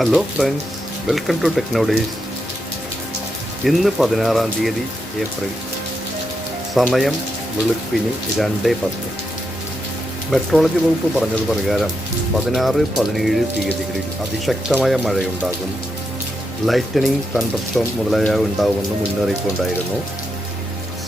Hello friends welcome to Technodays ഇന്ന് പതിനാറാം തീയതി ഏപ്രിൽ. സമയം വെളുപ്പിന് രണ്ട് പത്ത്. മെട്രോളജി വകുപ്പ് പറഞ്ഞത് പ്രകാരം പതിനാറ് പതിനേഴ് തീയതികളിൽ അതിശക്തമായ മഴയുണ്ടാകും. ലൈറ്റനിങ് തണ്ടർസ്റ്റോം മുതലായവ ഉണ്ടാകുമെന്ന് മുന്നറിയിപ്പുണ്ടായിരുന്നു.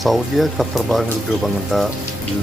സൗദി ഖത്തർ ഭാഗങ്ങളിൽ രൂപം കൊണ്ട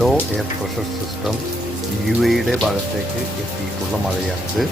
low air pressure system U എയുടെ ഭാഗത്തേക്ക് എത്തിയിട്ടുള്ള മഴയാണിത്.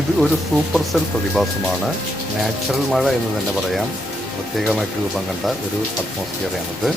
ഇത് ഒരു സൂപ്പർ സെൽ പ്രതിഭാസമാണ്. നാച്ചുറൽ മഴ എന്ന് തന്നെ പറയാം. പ്രത്യേകമായിട്ട് രൂപം കണ്ട ഒരു അറ്റ്മോസ്ഫിയറാണിത്.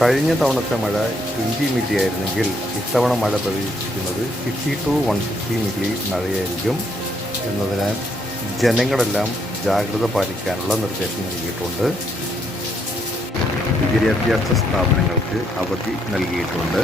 കഴിഞ്ഞ തവണത്തെ മഴ ട്വന്റി മില്ലി ആയിരുന്നെങ്കിൽ ഇത്തവണ മഴ പ്രതീക്ഷിക്കുന്നത് fifty to one fifty milli മഴയായിരിക്കും എന്നതിനാൽ ജനങ്ങളെല്ലാം ജാഗ്രത പാലിക്കാനുള്ള നിർദ്ദേശം നൽകിയിട്ടുണ്ട്. വിദ്യാഭ്യാസ സ്ഥാപനങ്ങൾക്ക് അവധി നൽകിയിട്ടുണ്ട്.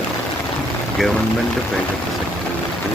ഗവൺമെന്റ് പ്രൈവറ്റ് സെക്ടറുകൾക്ക്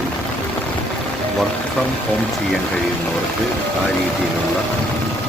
വർക്ക് ഫ്രം ഹോം ചെയ്യാൻ കഴിയുന്നവർക്ക് ആ രീതിയിലുള്ള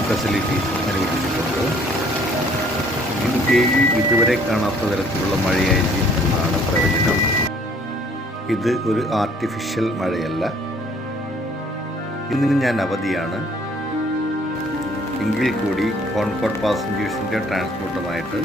ഫെസിലിറ്റീസ് അനുവദിച്ചിട്ടുണ്ട്. ഇന്ത്യയിൽ ഇതുവരെ കാണാത്ത തരത്തിലുള്ള മഴയായിരിക്കും എന്നാണ് പ്രവചനം. ഇത് ഒരു ആർട്ടിഫിഷ്യൽ മഴയല്ല. ഇന്ന് ഞാൻ അവധിയാണ്. എങ്കിൽ കൂടി കോൺകോട്ട് പാസഞ്ചേഴ്സിന്റെ ട്രാൻസ്പോർട്ടുമായിട്ട്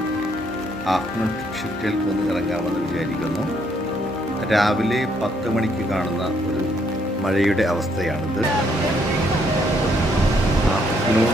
ആഫ്റ്റർനൂൺ ഷിഫ്റ്റിൽ ഒന്ന് ഇറങ്ങാമെന്ന് വിചാരിക്കുന്നു. രാവിലെ പത്ത് മണിക്ക് കാണുന്ന ഒരു മഴയുടെ അവസ്ഥയാണിത്. ആഫ്റ്റർനൂൺ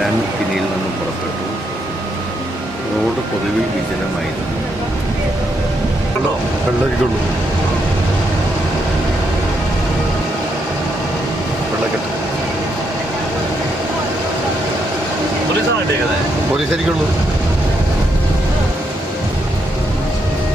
രണ്ട് കിനിയിൽ നിന്നും പുറപ്പെട്ടു. റോഡ് പൊതുവിൽ വിജനമായിരുന്നു. വെള്ളമൊക്കെയുള്ളൂ വെള്ളക്കെട്ട്. പോലീസാണ് കിട്ടിയേക്കുന്നത്? പോലീസായിരിക്കുള്ളൂ.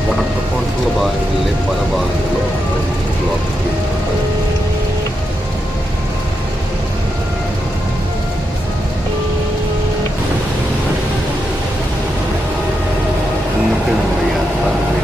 വാട്ടർഫോൾസുള്ള ഭാഗങ്ങളിലെ പല ഭാഗങ്ങളും ബ്ലോക്ക് ചെയ്തിട്ടുണ്ട് Nunca lo voy a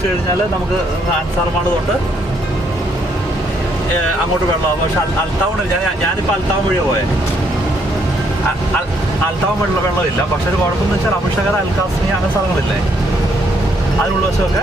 വെച്ച് കഴിഞ്ഞാൽ നമുക്ക് ഏ, അങ്ങോട്ട് വെള്ളമാകും പക്ഷെ അൽ- അൽത്താവണിൽ ഞാൻ ഞാനിപ്പോൾ അൽത്താവൺ വഴിയാണ് പോയത് അ- അൽ- വെള്ളം വെള്ളമില്ല. പക്ഷെ ഒരു കുഴപ്പമെന്ന് വെച്ചാൽ അഭിഷേകർ അൽക്കാസ്മി അങ്ങനെ സ്ഥലങ്ങളില്ലേ? അതിനുള്ള വശമൊക്കെ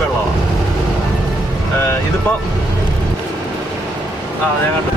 വെള്ളമാണ് ഇതിപ്പോൾ ഇതിപ്പോ ആ ഞാൻ കണ്ടു.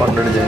പണ്ടടിച്ച്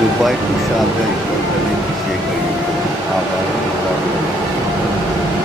ദുബായ് ടു ഷാർജ ഇപ്പോൾ തന്നെ വിഷയം കഴിയുമ്പോൾ ആ ഭാഗം ഒരുപാട് വെള്ളം.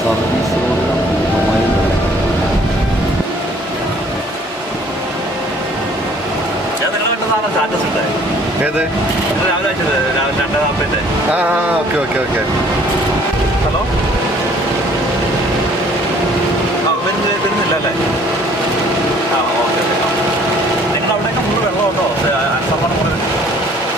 സർവീസ് റോഡുകൾ പൂർണമായും ഏത്? ആ ഓക്കെ ഓക്കെ ഓക്കെ. ഹലോ? ആ വരുന്നില്ല വരുന്നില്ല അല്ലേ ആ ഓക്കെ ഓക്കെ. നിങ്ങൾ അവിടെയൊക്കെ ഫുള്ള് വെള്ളമുണ്ടോ?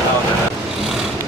ആ ഓക്കെ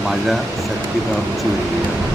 മഴ ശക്തി പ്രാപിച്ചു വരികയാണ്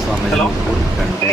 സമയം ഹലോ? ഇപ്പോൾ രണ്ടേ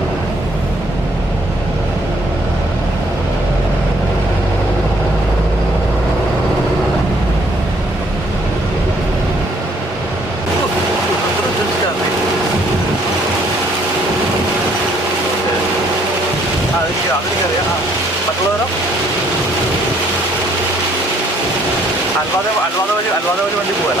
അൽവാദ അൽവാദ വഴി അൽവാദ വഴി വണ്ടി പോകല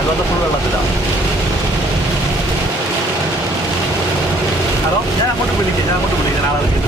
അൽവാദ ഫുൾ വെള്ളത്തിലാണ് ഹലോ ഞാൻ അങ്ങോട്ട് വിളിക്കാം ഞാൻ അങ്ങോട്ട് വിളിക്കാം ആളെ വിളിക്കാം.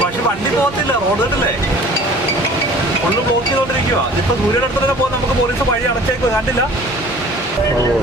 പക്ഷെ വണ്ടി പോകത്തില്ല റോഡ് കണ്ടില്ലേ? ഫുള്ള് ബ്ലോക്ക് ചെയ്തോണ്ടിരിക്കുക ഇപ്പൊ സൂര്യയുടെ അടുത്ത് തന്നെ പോകാൻ നമുക്ക് പോലീസ് വഴി അടച്ചേക്ക് കണ്ടില്ല ഓ.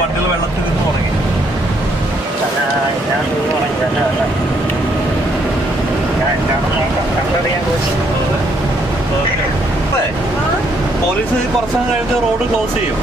വണ്ടികൾ വെള്ളത്തിൽ നിന്ന് തുടങ്ങി ഞാൻ പറഞ്ഞു തന്നെ അല്ല ഞാൻ കണ്ടറിയാൻ പോയി ഓക്കെ. അതെ. പോലീസ് കുറച്ചു കഴിഞ്ഞ് റോഡ് ക്ലോസ് ചെയ്യും.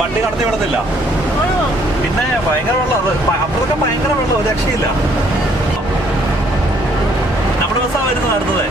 വണ്ടി കടത്തി വിടത്തില്ല. പിന്നെ ഭയങ്കര വെള്ളം. അത് അപ്പുറത്തൊക്കെ ഭയങ്കര വെള്ളം. ഒരു രക്ഷയില്ല. നമ്മുടെ ബസ്സാ വരുന്നത് രണ്ടേ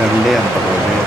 രണ്ട് അമ്പതോടെ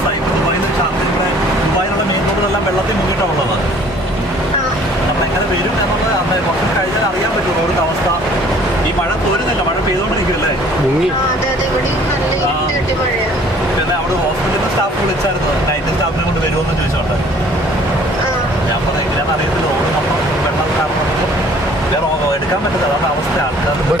അവസ്ഥ ആൾക്കാർ.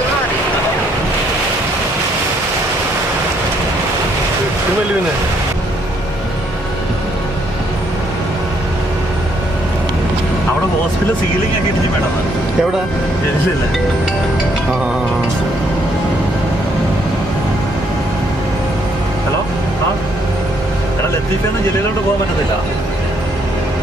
വലുവിന് അവിടെ ഹോസ്പിറ്റലിൽ സീലിംഗ് ഒക്കെ ഇട്ടിട്ട് വേണം. എവിടെ? ഹലോ? ആ? എടാ ലത്തീഫെന്ന് ജില്ലയിലോട്ട് പോകാൻ പറ്റത്തില്ല.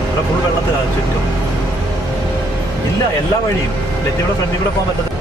ഇവിടെ ഫുൾ വെള്ളത്തിലാണ് ചുറ്റും. ഇല്ല എല്ലാ വഴിയും. ലത്തീഫിയുടെ ഫ്രണ്ടിൽ കൂടെ പോകാൻ പറ്റത്തില്ല.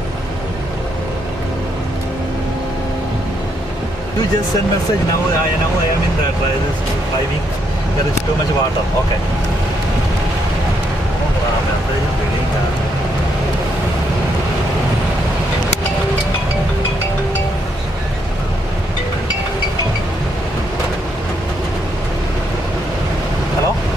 You just send message now. I now I am in the dri- driving. There is too much water. Okay.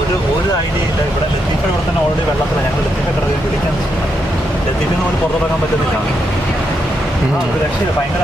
ഒരു ഒരു ഐഡിയ ഇല്ല ഇവിടെ ലത്തീഫ ഇവിടെ തന്നെ ഓൾറെഡി വെള്ളത്തിലാണ് ഞങ്ങൾ ലത്തീഫ കിടന്ന് വിളിക്കാൻ പോലും പുറത്തിറങ്ങാൻ പറ്റുന്നില്ല. ഭയങ്കര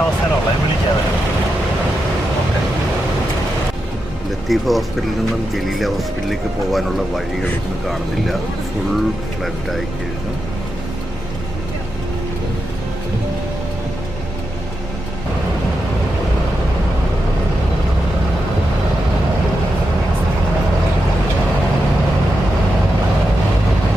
ഓക്കെ ലത്തീഫ് ഹോസ്പിറ്റലിൽ നിന്നും ജലീല ഹോസ്പിറ്റലിലേക്ക് പോകാനുള്ള വഴികളൊന്നും കാണുന്നില്ല. ഫുൾ ഫ്ലഡ് ആയി കഴിഞ്ഞു.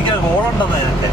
തടയാതിരിക്കാൻ ഹോളുണ്ടെന്ന് അതിനൊക്കെ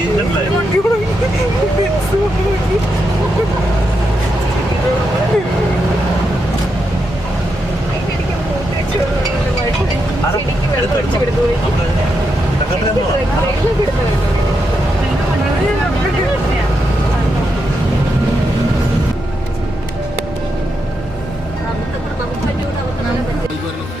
വേസ്റ്റില്ലേ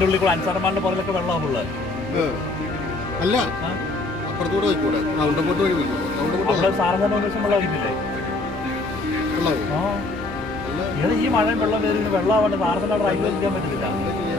മേന്റെ ഉള്ളിൽ കൂടെ അൻസാറന്മാരുടെ പുറകിലൊക്കെ വെള്ളമാണുള്ളത് അല്ല. അപ്പുറത്തൂടെ പോയിക്കൂടെ? റൗണ്ടമ്പോട്ട് വഴി പോയിക്കൂടെ? റൗണ്ടമ്പോട്ട് അവിടെ ദിവസം ആ. ഇവിടെ ഈ മഴയും വെള്ളം കയറി വെള്ളമാവാണ്ട് സാറന്മാരുടെ ഡ്രൈവ് നിൽക്കാൻ പറ്റുന്നില്ല എന്താ ചെയ്യാ?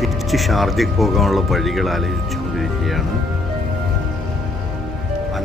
തിരിച്ച് ഷാർജയ്ക്ക് പോകാനുള്ള വഴികൾ ആലോചിച്ചുകൊണ്ടിരിക്കുകയാണ്.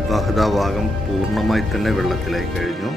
അൽവാഹദ ഭാഗം പൂർണമായി തന്നെ വെള്ളത്തിലായി കഴിഞ്ഞു.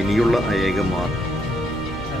ഇനിയുള്ള അയേകമാർ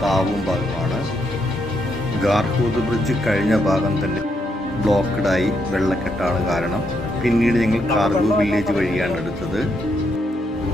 താവും ഭാഗമാണ്. ഗാർഹൂദ് ബ്രിഡ്ജ് കഴിഞ്ഞ ഭാഗം തന്നെ ബ്ലോക്കഡായി വെള്ളക്കെട്ടാണ് കാരണം. പിന്നീട് ഞങ്ങൾ കാർഗോ വില്ലേജ് വഴിയാണ് എടുത്തത്.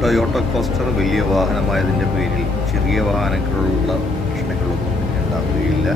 ടൊയോട്ട കോസ്റ്റർ വലിയ വാഹനമായതിന്റെ പേരിൽ ചെറിയ വാഹനങ്ങളുള്ള പ്രശ്നങ്ങളൊന്നും ഉണ്ടാവുകയില്ല.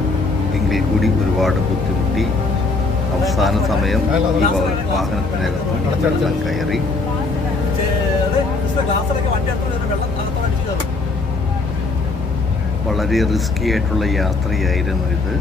എങ്കിൽ കൂടി ഒരുപാട് ബുദ്ധിമുട്ടി അവസാന സമയം ഈ വാഹനത്തിനകത്ത് കയറി. വളരെ റിസ്കി ആയിട്ടുള്ള യാത്രയായിരുന്നു ഇത്.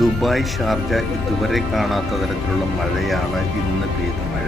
ദുബായ് ഷാർജ ഇതുവരെ കാണാത്ത തരത്തിലുള്ള മഴയാണ് ഇന്ന് പെയ്ത മഴ.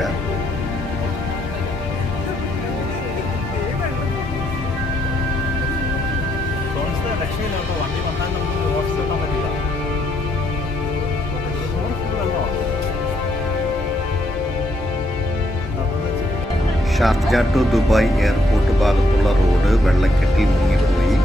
ഷാർജ ടു ദുബായ് എയർപോർട്ട് ഭാഗത്തുള്ള റോഡ് വെള്ളക്കെട്ടിൽ മുങ്ങിപ്പോയി.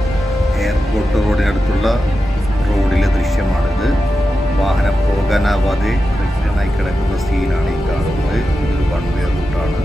എയർപോർട്ട് റോഡിനടുത്തുള്ള പോകാനാവാതെ റിട്ടേണായി കിടക്കുന്ന സീനാണ് ഈ കാണുന്നത്. ഇതൊരു വൺ വേ റൂട്ടാണ്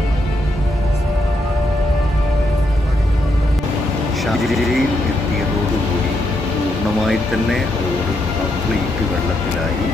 ഷാർജയിൽ എത്തിയതോടുകൂടി പൂർണമായി തന്നെ റോഡ് കംപ്ലീറ്റ് വെള്ളത്തിലായി.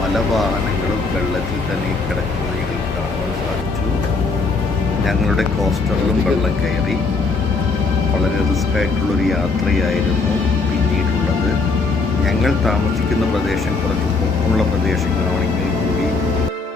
പല വാഹനങ്ങളും വെള്ളത്തിൽ തന്നെ കിടക്കുന്നത് ഞങ്ങൾക്ക് കാണുവാൻ സാധിച്ചു. ഞങ്ങളുടെ കോസ്റ്ററിലും വെള്ളം കയറി. വളരെ റിസ്ക് ആയിട്ടുള്ളൊരു യാത്രയായിരുന്നു പിന്നീടുള്ളത്. ഞങ്ങൾ താമസിക്കുന്ന പ്രദേശം കുറച്ച് പൊക്കമുള്ള പ്രദേശങ്ങളാണെങ്കിൽ കൂടി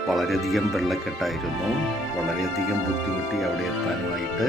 വളരെയധികം വെള്ളക്കെട്ടായിരുന്നു. വളരെയധികം ബുദ്ധിമുട്ടി അവിടെ എത്താനുമായിട്ട്.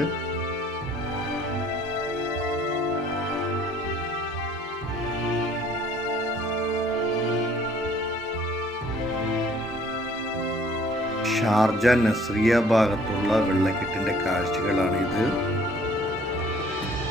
ഷാർജ നസ്രിയ ഭാഗത്തുള്ള വെള്ളക്കെട്ടിന്റെ കാഴ്ചകളാണിത്.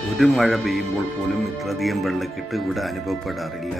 ഒരു മഴ പെയ്യുമ്പോൾ പോലും ഇത്രയധികം വെള്ളക്കെട്ട് ഇവിടെ അനുഭവപ്പെടാറില്ല.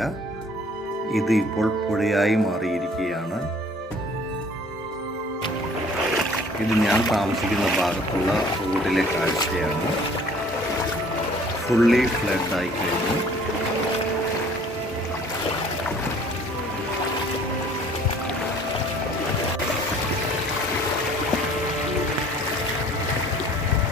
ഇത് ഇപ്പോൾ പുഴയായി മാറിയിരിക്കുകയാണ്. ഇത് ഞാൻ താമസിക്കുന്ന ഭാഗത്തുള്ള റോഡിലെ കാഴ്ചയാണ്. ഫുള്ളി ഫ്ലഡായി കഴിഞ്ഞു.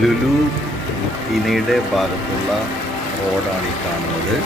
ലുലു ഇനയുടെ ഭാഗത്തുള്ള റോഡാണ് ഈ കാണുന്നത്.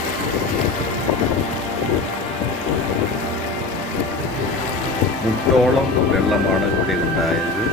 മുട്ടോളം വെള്ളമാണ് ഇവിടെ ഉണ്ടായത്.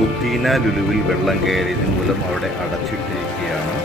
മുത്തീന ലുലുവിൽ വെള്ളം കയറിയതിന് മൂലം അവിടെ അടച്ചിട്ടിരിക്കുകയാണ്.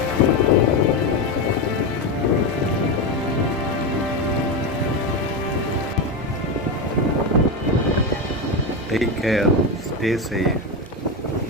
Take care. Stay safe.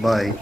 Bye.